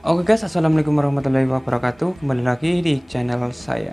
Oke guys, assalamualaikum warahmatullahi wabarakatuh. Kembali lagi di channel saya.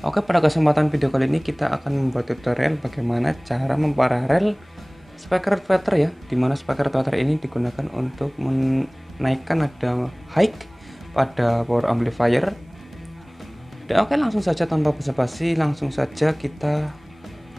Oke, pada kesempatan video kali ini kita akan membuat tutorial bagaimana cara memparalel speaker tweeter ya. Di mana speaker tweeter ini digunakan untuk menaikkan ada high pada power amplifier. Dan oke, langsung saja tanpa basa-basi, langsung saja kita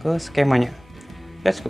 ke skemanya. Let's go.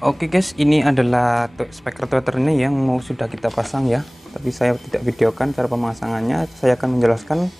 Oke guys, ini adalah speaker tweeter ini yang mau sudah kita pasang ya. Tapi saya tidak videokan cara pemasangannya. Saya akan menjelaskan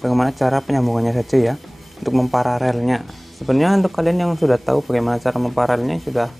bagaimana cara penyambungannya saja ya. Untuk memparalelnya. Sebenarnya untuk kalian yang sudah tahu bagaimana cara memparalelnya sudah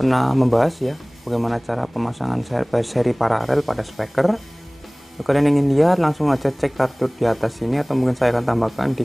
pernah membahas ya. Bagaimana cara pemasangan seri paralel pada speaker. Kalau kalian ingin lihat langsung aja cek kartu di atas ini atau mungkin saya akan tambahkan di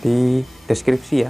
di deskripsi ya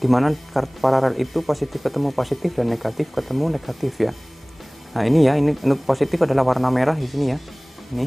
di mana paralel itu positif ketemu positif dan negatif ketemu negatif ya. Nah ini ya ini untuk positif adalah warna merah di sini ya. Ini.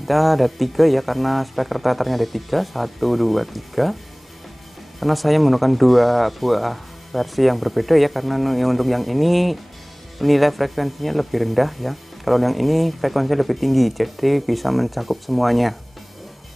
Kita ada tiga ya karena speaker teaternya ada tiga. Satu dua tiga. Karena saya menggunakan dua buah versi yang berbeda ya karena untuk yang ini nilai frekuensinya lebih rendah ya. Kalau yang ini frekuensinya lebih tinggi jadi bisa mencakup semuanya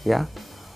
ya.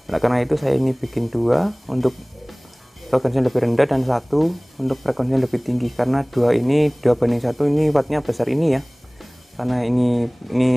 Nah, karena itu saya ini bikin dua untuk frekuensinya lebih rendah dan satu untuk frekuensinya lebih tinggi. Karena dua ini dua banding satu ini wattnya besar ini ya. Karena ini ini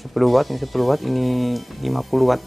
10 watt ini 10 watt ini 50 watt.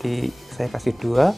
Jadi saya kasih dua.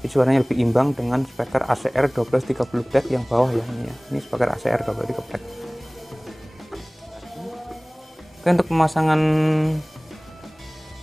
Jadi suaranya lebih imbang dengan speaker ACR 1230 black yang bawah ya ini ya. Ini speaker ACR 1230 black. Oke untuk pemasangan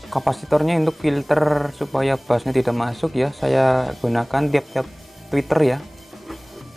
kapasitornya untuk filter supaya bassnya tidak masuk ya saya gunakan tiap-tiap Twitter ya.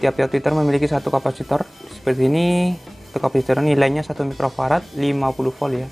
Tiap-tiap Twitter memiliki satu kapasitor. Seperti ini untuk kapasitor nilainya 1 mikrofarad 50 volt ya.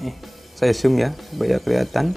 Nih. saya zoom ya supaya kelihatan.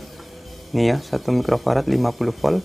Nih ya 1 mikrofarad 50 volt.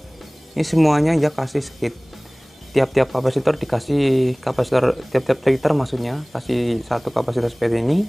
Ini semuanya ya kasih sedikit tiap-tiap kapasitor dikasih kapasitor tiap-tiap Twitter maksudnya kasih satu kapasitor seperti ini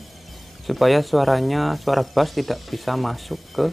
supaya suaranya suara bass tidak bisa masuk ke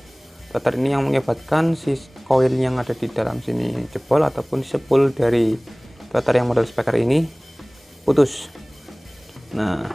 Bater ini yang mengakibatkan si koil yang ada di dalam sini jebol ataupun sepul dari bater yang model speaker ini putus. Nah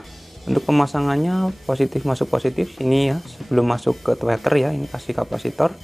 untuk pemasangannya positif masuk positif sini ya sebelum masuk ke tweeter ya ini kasih kapasitor.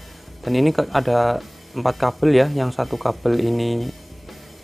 Dan ini ada empat kabel ya yang satu kabel ini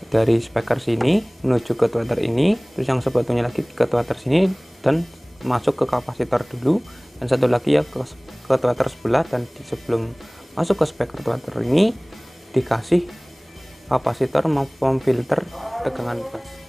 dari speaker sini menuju ke tweeter ini terus yang sebetulnya lagi ke tweeter sini dan masuk ke kapasitor dulu dan satu lagi ya ke ke tweeter sebelah dan di sebelum masuk ke speaker tweeter ini dikasih kapasitor maupun filter tegangan bass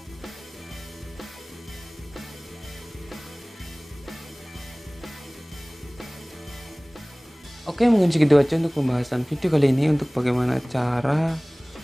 Oke mungkin segitu aja untuk pembahasan video kali ini untuk bagaimana cara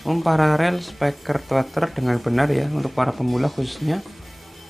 memparalel speaker tweeter dengan benar ya untuk para pemula khususnya.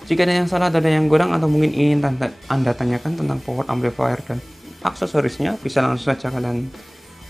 Jika ada yang salah atau ada yang kurang atau mungkin ingin anda tanyakan tentang power amplifier dan aksesorisnya bisa langsung saja kalian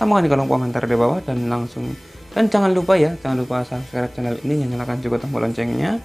tambahkan di kolom komentar di bawah dan langsung. Dan jangan lupa ya jangan lupa subscribe channel ini nyalakan juga tombol loncengnya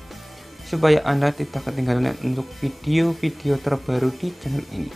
supaya anda tidak ketinggalan untuk video-video terbaru di channel ini.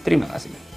Terima kasih